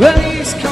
Well, he's coming.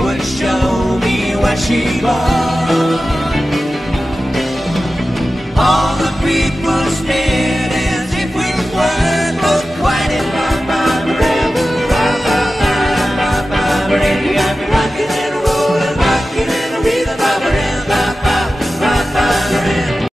would show me where she was. All the people stared as if we were both quite in love. Rockin' and rollin', rockin' and reelin', rockin' and rockin' and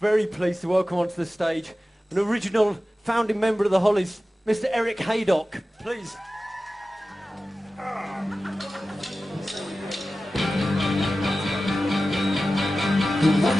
very pleased to welcome onto the stage an original founding member of the Hollies, Mr. Eric Haydock, please.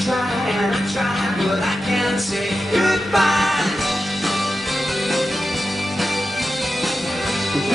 I and I but I can't say goodbye.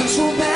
It's so bad.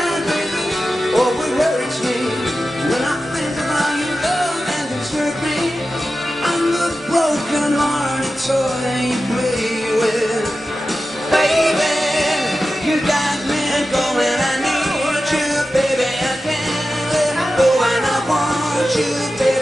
you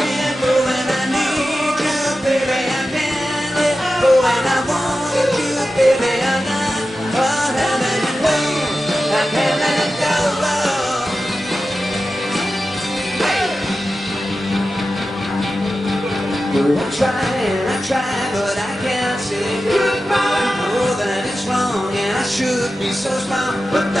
I'm trying, I try, but I can't say goodbye. I Know that it's wrong and I should be so strong, but.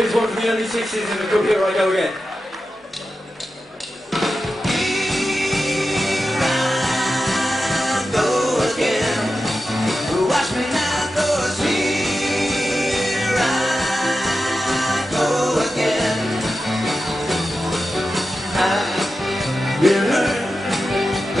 Here's one from the early 60s in the come here I go again.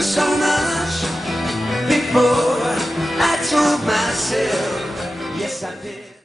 so much before I told myself, yes I did.